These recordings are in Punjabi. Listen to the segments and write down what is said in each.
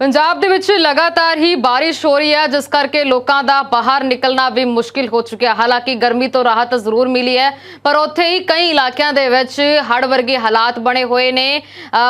ਪੰਜਾਬ ਦੇ ਵਿੱਚ ਲਗਾਤਾਰ ਹੀ ਬਾਰਿਸ਼ ਹੋ ਰਹੀ ਹੈ, ਜਿਸ ਕਰਕੇ ਲੋਕਾਂ ਦਾ ਬਾਹਰ ਨਿਕਲਣਾ ਵੀ ਮੁਸ਼ਕਿਲ ਹੋ ਚੁੱਕਿਆ। ਹਾਲਾਂਕਿ ਗਰਮੀ ਤੋਂ ਰਾਹਤ ਜ਼ਰੂਰ ਮਿਲੀ ਹੈ, ਪਰ ਉੱਥੇ ਹੀ ਕਈ ਇਲਾਕਿਆਂ ਦੇ ਵਿੱਚ ਹੜ੍ਹ ਵਰਗੇ ਹਾਲਾਤ ਬਣੇ ਹੋਏ ਨੇ।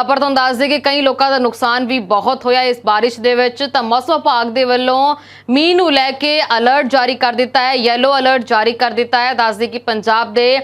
ਪਰ ਤੁਹਾਨੂੰ ਦੱਸ ਦਈਏ ਕਿ ਕਈ ਲੋਕਾਂ ਦਾ ਨੁਕਸਾਨ ਵੀ ਬਹੁਤ ਹੋਇਆ ਇਸ ਬਾਰਿਸ਼ ਦੇ ਵਿੱਚ। ਤਾਂ ਮੌਸਮ ਵਿਭਾਗ ਦੇ ਵੱਲੋਂ ਮੀਂਹ ਨੂੰ ਲੈ ਕੇ ਅਲਰਟ ਜਾਰੀ ਕਰ ਦਿੱਤਾ ਹੈ ਯੈਲੋ ਅਲਰਟ ਜਾਰੀ ਕਰ ਦਿੱਤਾ ਹੈ। ਦੱਸ ਦਈਏ ਕਿ ਪੰਜਾਬ ਦੇ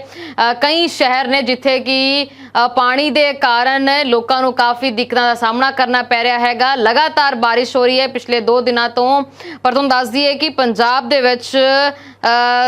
ਕਈ ਸ਼ਹਿਰ ਨੇ ਜਿੱਥੇ ਕਿ ਪਾਣੀ ਦੇ ਕਾਰਨ ਲੋਕਾਂ ਨੂੰ ਕਾਫੀ ਦਿੱਕਤਾਂ ਦਾ ਸਾਹਮਣਾ ਕਰਨਾ ਪੈ ਰਿਹਾ ਹੈਗਾ। ਲਗਾਤਾਰ ਬਾਰਿਸ਼ ਹੋ ਰਹੀ ਹੈ ਪਿਛਲੇ 2 ਦਿਨਾਂ ਤੋਂ। ਪਰ ਤੁਹਾਨੂੰ ਦੱਸ ਦਈਏ ਕਿ ਪੰਜਾਬ ਦੇ ਵਿੱਚ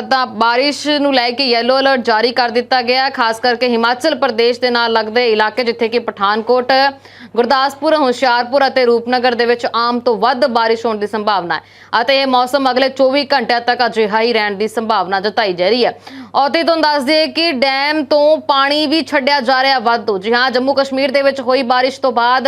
ਤਾਂ ਬਾਰਿਸ਼ ਨੂੰ ਲੈ ਕੇ ਯੈਲੋ ਅਲਰਟ ਜਾਰੀ ਕਰ ਦਿੱਤਾ ਗਿਆ। ਖਾਸ ਕਰਕੇ ਹਿਮਾਚਲ ਪ੍ਰਦੇਸ਼ ਦੇ ਨਾਲ ਲੱਗਦੇ ਇਲਾਕੇ ਜਿੱਥੇ ਕਿ ਪਠਾਨਕੋਟ, ਗੁਰਦਾਸਪੁਰ, ਹੁਸ਼ਿਆਰਪੁਰ ਅਤੇ ਰੂਪਨਗਰ ਦੇ ਵਿੱਚ ਆਮ ਤੋਂ ਵੱਧ ਬਾਰਿਸ਼ ਹੋਣ ਦੀ ਸੰਭਾਵਨਾ ਹੈ। ਅਤੇ ਇਹ ਮੌਸਮ ਅਗਲੇ 24 ਘੰਟਿਆਂ ਤੱਕ ਅਜਿਹਾ ਹੀ ਰਹਿਣ ਦੀ ਸੰਭਾਵਨਾ ਜਤਾਈ ਜਾ ਰਹੀ ਹੈ। ਅਤੇ ਤੁਹਾਨੂੰ ਦੱਸ ਦਈਏ ਕਿ ਡੈਮ ਤੋਂ ਪਾਣੀ ਵੀ ਛੱਡਿਆ ਜਾ ਰਿਹਾ ਵਾਧੂ। ਜੀ ਹਾਂ ਜੰਮੂ ਕਸ਼ਮੀਰ ਦੇ ਵਿੱਚ ਹੋਈ ਬਾਰਿਸ਼ ਤੋਂ ਬਾਅਦ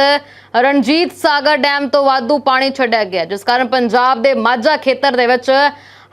ਰਣਜੀਤ ਸਾਗਰ ਡੈਮ ਤੋਂ ਵਾਧੂ ਪਾਣੀ ਛੱਡਿਆ ਗਿਆ, ਜਿਸ ਕਾਰਨ ਪੰਜਾਬ ਦੇ ਮਾਝਾ ਖੇਤਰ ਦੇ ਵਿੱਚ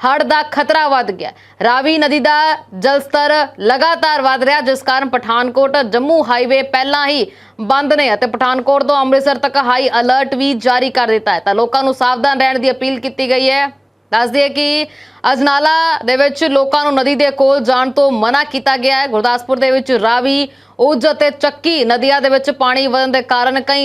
ਹੜ੍ਹ ਦਾ ਖਤਰਾ ਵੱਧ ਗਿਆ। ਰਾਵੀ ਨਦੀ ਦਾ ਜਲਸਤਰ ਲਗਾਤਾਰ ਵੱਧ ਰਿਹਾ, ਜਿਸ ਕਾਰਨ ਪਠਾਨਕੋਟ, ਜੰਮੂ ਹਾਈਵੇ ਪਹਿਲਾਂ ਹੀ ਬੰਦ ਨੇ ਅਤੇ ਪਠਾਨਕੋਟ ਤੋਂ ਅੰਮ੍ਰਿਤਸਰ ਤੱਕ ਹਾਈ ਅਲਰਟ ਵੀ ਜਾਰੀ ਕਰ ਦਿੱਤਾ ਹੈ। ਤਾਂ ਲੋਕਾਂ ਨੂੰ ਸਾਵਧਾਨ ਰਹਿਣ ਦੀ ਅਪੀਲ ਕੀਤੀ ਗਈ ਹੈ। ਦੱਸ ਦਈਏ ਕਿ ਅਜਨਾਲਾ ਦੇ ਵਿੱਚ ਲੋਕਾਂ ਨੂੰ ਨਦੀ ਦੇ ਕੋਲ ਜਾਣ ਤੋਂ ਮਨਾ ਕੀਤਾ ਗਿਆ ਹੈ। ਗੁਰਦਾਸਪੁਰ ਦੇ ਵਿੱਚ ਰਾਵੀ ਉਜ ਅਤੇ ਚੱਕੀ ਨਦੀਆਂ ਦੇ ਵਿੱਚ ਪਾਣੀ ਵਧਣ ਦੇ ਕਾਰਨ ਕਈ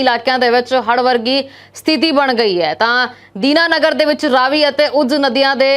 ਇਲਾਕਿਆਂ ਦੇ ਵਿੱਚ ਹੜ੍ਹ ਵਰਗੀ ਸਥਿਤੀ ਬਣ ਗਈ ਹੈ। ਤਾਂ ਦੀਨਾਨਗਰ ਦੇ ਵਿੱਚ ਰਾਵੀ ਅਤੇ ਉਜ ਨਦੀਆਂ ਦੇ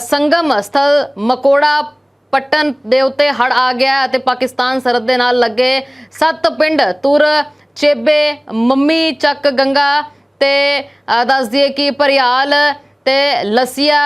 ਸੰਗਮ ਸਥਲ ਮਕੋੜਾ ਪੱਟਨ ਦੇ ਉੱਤੇ ਹੜ ਆ ਗਿਆ ਅਤੇ ਪਾਕਿਸਤਾਨ ਸਰਹੱਦ ਦੇ ਨਾਲ ਲੱਗੇ ਸੱਤ ਪਿੰਡ ਤੁਰ ਚੇਬੇ ਮੰਮੀ ਚੱਕ ਗੰਗਾ ਤੇ ਅ, ਦੱਸ ਦਈਏ ਕਿ ਭਰਿਆਲ ਤੇ ਲਸੀਆ,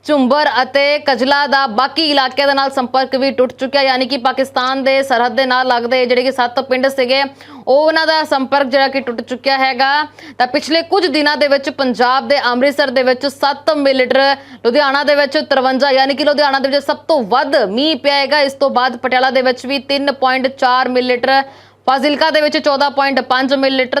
ਝੁੰਬਰ ਅਤੇ ਕਜਲਾ ਦਾ ਬਾਕੀ ਇਲਾਕਿਆਂ ਦੇ ਨਾਲ ਸੰਪਰਕ ਵੀ ਟੁੱਟ ਚੁੱਕਿਆ। ਯਾਨੀ ਕਿ ਪਾਕਿਸਤਾਨ ਦੇ ਸਰਹੱਦ ਦੇ ਨਾਲ ਲੱਗਦੇ ਜਿਹੜੇ ਕਿ ਸੱਤ ਪਿੰਡ ਸੀਗੇ, ਉਹ ਉਹਨਾਂ ਦਾ ਸੰਪਰਕ ਜਿਹੜਾ ਕਿ ਟੁੱਟ ਚੁੱਕਿਆ ਹੈਗਾ। ਤਾਂ ਪਿਛਲੇ ਕੁਝ ਦਿਨਾਂ ਦੇ ਵਿੱਚ ਪੰਜਾਬ ਦੇ ਅੰਮ੍ਰਿਤਸਰ ਦੇ ਵਿੱਚ 7 ਮਿਲੀਲੀਟਰ ਲੁਧਿਆਣਾ ਦੇ ਵਿੱਚ 53 ਯਾਨੀ ਕਿ ਲੁਧਿਆਣਾ ਦੇ ਵਿੱਚ ਸਭ ਤੋਂ ਵੱਧ ਮੀਂਹ ਪਿਆ ਹੈਗਾ। ਇਸ ਤੋਂ ਬਾਅਦ ਪਟਿਆਲਾ ਦੇ ਵਿੱਚ ਵੀ 3.4 ਮਿਲੀਲੀਟਰ ਫਾਜ਼ਿਲਕਾ ਦੇ ਵਿੱਚ 14.5 ਮਿਲੀਲੀਟਰ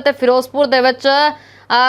ਤੇ ਫਿਰੋਜ਼ਪੁਰ ਦੇ ਵਿੱਚ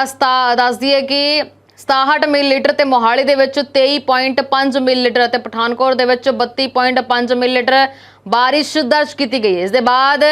ਸਤਾ, ਦੱਸ ਦਈਏ ਕਿ 67 ਮਿਲੀਲੀਟਰ ਤੇ ਮੋਹਾਲੀ ਦੇ ਵਿੱਚ 23.5 ਮਿਲੀਲੀਟਰ ਅਤੇ ਪਠਾਨਕੋਟ ਦੇ ਵਿੱਚ 32.5 ਮਿਲੀਲੀਟਰ ਬਾਰਿਸ਼ ਦਰਜ ਕੀਤੀ ਗਈ ਹੈ। ਇਸ ਦੇ ਬਾਅਦ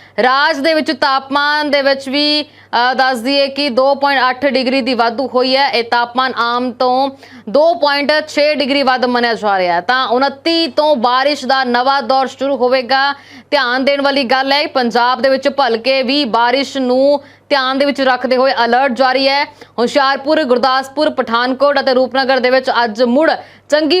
ਰਾਜ ਦੇ ਵਿੱਚ ਤਾਪਮਾਨ ਦੇ ਵਿੱਚ ਵੀ ਅਹ, ਦੱਸ ਦਈਏ ਕਿ 2.8 ਡਿਗਰੀ ਦੀ ਵਾਧੂ ਹੋਈ ਹੈ। ਇਹ ਤਾਪਮਾਨ ਆਮ ਤੋਂ 2.6 ਡਿਗਰੀ ਵੱਧ ਮੰਨਿਆ ਜਾ ਰਿਹਾ ਹੈ। ਤਾਂ 29 ਤੋਂ ਬਾਰਿਸ਼ ਦਾ ਨਵਾਂ ਦੌਰ ਸ਼ੁਰੂ ਹੋਵੇਗਾ। ਧਿਆਨ ਦੇਣ ਵਾਲੀ ਗੱਲ ਹੈ ਪੰਜਾਬ ਦੇ ਵਿੱਚ ਭਲਕੇ ਵੀ ਬਾਰਿਸ਼ ਨੂੰ ਧਿਆਨ ਦੇ ਵਿੱਚ ਰੱਖਦੇ ਹੋਏ ਅਲਰਟ ਜਾਰੀ ਹੈ। ਹੁਸ਼ਿਆਰਪੁਰ ਗੁਰਦਾਸਪੁਰ ਪਠਾਨਕੋਟ ਅਤੇ ਰੂਪਨਗਰ ਦੇ ਵਿੱਚ ਅੱਜ ਮੁੜ ਚੰਗੀ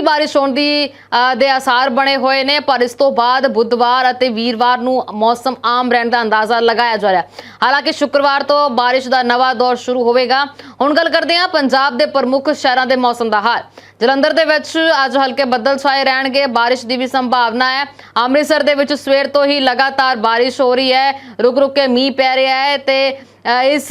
ਬਾਰਿਸ਼ ਹੋਣ ਦੀ ਦੇ ਆਸਾਰ ਬਣੇ ਹੋਏ ਨੇ, ਪਰ ਇਸ ਤੋਂ ਬਾਅਦ ਬੁੱਧਵਾਰ ਅਤੇ ਵੀਰਵਾਰ ਨੂੰ ਮੌਸਮ ਆਮ ਰਹਿਣ ਦਾ ਅੰਦਾਜ਼ਾ ਲਗਾਇਆ ਜਾ ਰਿਹਾ ਹਾਲਾਂਕਿ ਸ਼ੁੱਕਰਵਾਰ ਤੋਂ ਬਾਰਿਸ਼ ਦਾ ਨਵਾਂ ਦੌਰ ਸ਼ੁਰੂ ਹੋਵੇਗਾ। ਹੁਣ ਗੱਲ ਕਰਦੇ ਹਾਂ ਪੰਜਾਬ ਦੇ ਪ੍ਰਮੁੱਖ ਸ਼ਹਿਰਾਂ ਦੇ ਮੌਸਮ ਦਾ ਹਾਲ। ਜਲੰਧਰ ਦੇ ਵਿੱਚ ਅੱਜ ਹਲਕੇ ਬੱਦਲ ਛਾਏ ਰਹਿਣਗੇ। ਬਾਰਿਸ਼ ਦੀ ਵੀ ਸੰਭਾਵਨਾ ਹੈ। ਅੰਮ੍ਰਿਤਸਰ ਦੇ ਵਿੱਚ ਸਵੇਰ ਤੋਂ ਹੀ ਲਗਾਤਾਰ ਬਾਰਿਸ਼ ਹੋ ਰਹੀ ਹੈ। ਰੁਕ ਰੁਕ ਕੇ ਮੀਂਹ ਪੈ ਰਿਹਾ ਹੈ ਤੇ ਇਸ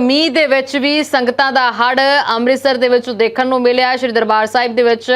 ਮੀਂਹ ਦੇ ਵਿੱਚ ਵੀ ਸੰਗਤਾਂ ਦਾ ਹੜ ਅੰਮ੍ਰਿਤਸਰ ਦੇ ਵਿੱਚ ਦੇਖਣ ਨੂੰ ਮਿਲਿਆ। ਸ਼੍ਰੀ ਦਰਬਾਰ ਸਾਹਿਬ ਦੇ ਵਿੱਚ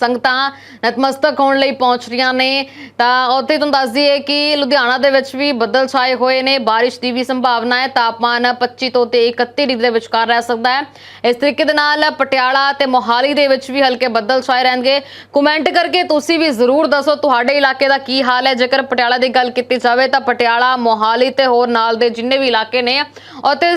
ਸੰਗਤਾਂ ਨਤਮਸਤਕ ਹੋਣ ਲਈ ਪਹੁੰਚ ਰਹੀਆਂ ਨੇ। ਤਾਂ ਉੱਥੇ ਤੁਹਾਨੂੰ ਦੱਸ ਦਈਏ ਕਿ ਲੁਧਿਆਣਾ ਦੇ ਵਿੱਚ ਵੀ ਬੱਦਲ ਛਾਏ ਹੋਏ ਨੇ ਬਾਰਿਸ਼ ਦੀ ਵੀ ਸੰਭਾਵਨਾ ਹੈ। ਤਾਪਮਾਨ 25 ਤੋਂ ਤੇ 31 ਡਿਗਰੀ ਦੇ ਵਿਚਕਾਰ ਰਹਿ ਸਕਦਾ ਹੈ। ਇਸ ਤਰੀਕੇ ਦੇ ਨਾਲ ਪਟਿਆਲਾ ਤੇ ਮੋਹਾਲੀ ਦੇ ਵਿੱਚ ਵੀ ਹਲਕੇ ਬੱਦਲ ਛਾਏ ਰਹਿਣਗੇ। ਕਮੈਂਟ ਕਰਕੇ ਤੁਸੀਂ ਵੀ ਜ਼ਰੂਰ ਦੱਸੋ ਤੁਹਾਡੇ ਇਲਾਕੇ ਦਾ ਕੀ ਹਾਲ ਹੈ। ਜੇਕਰ ਪਟਿਆਲਾ ਦੀ ਗੱਲ ਕੀਤੀ ਜਾਵੇ ਤਾਂ ਪਟਿਆਲਾ ਮੋਹਾਲੀ ਤੇ ਹੋਰ ਨਾਲ ਦੇ ਜਿੰਨੇ ਵੀ ਇਲਾਕੇ ਨੇ ਉੱਥੇ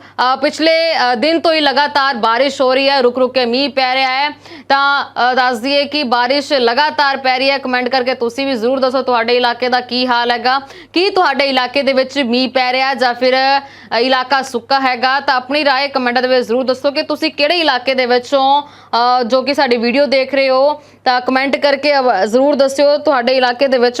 ਪਿਛਲੇ ਦਿਨ ਤੋਂ ਹੀ ਲਗਾਤਾਰ ਬਾਰਿਸ਼ ਹੋ ਰਹੀ ਹੈ। ਰੁਕ ਰੁਕ ਕੇ ਮੀਂਹ ਪੈ ਰਿਹਾ ਹੈ। ਤਾਂ ਅ, ਦੱਸ ਦਈਏ ਕਿ ਬਾਰਿਸ਼ ਲਗਾਤਾਰ ਪੈ ਰਹੀ ਹੈ ਕਮੈਂਟ ਕਰਕੇ ਤੁਸੀਂ ਵੀ ਜ਼ਰੂਰ ਦੱਸੋ ਤੁਹਾਡੇ ਇਲਾਕੇ ਦਾ ਕੀ ਹਾਲ ਹੈਗਾ ਕੀ ਤੁਹਾਡੇ ਇਲਾਕੇ ਦੇ ਵਿੱਚ ਮੀਂਹ ਪੈ ਰਿਹਾ ਜਾਂ ਫਿਰ ਅ, ਇਲਾਕਾ ਸੁੱਕਾ ਹੈਗਾ ਤਾਂ ਆਪਣੀ رائے ਕਮੈਂਟ ਦੇ ਵਿੱਚ ਜ਼ਰੂਰ ਦੱਸੋ ਕਿ ਤੁਸੀਂ ਕਿਹੜੇ ਇਲਾਕੇ ਦੇ ਵਿੱਚੋਂ ਅ, ਜੋ ਕਿ ਸਾਡੀ ਵੀਡੀਓ ਦੇਖ ਰਹੇ ਹੋ ਤਾਂ ਕਮੈਂਟ ਕਰਕੇ ਅਵ- ਜ਼ਰੂਰ ਦੱਸਿਓ ਤੁਹਾਡੇ ਇਲਾਕੇ ਦੇ ਵਿੱਚ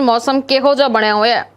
ਮੌਸਮ ਕਿਹੋ ਜਿਹਾ ਬਣਿਆ ਹੋਇਆ ਹੈ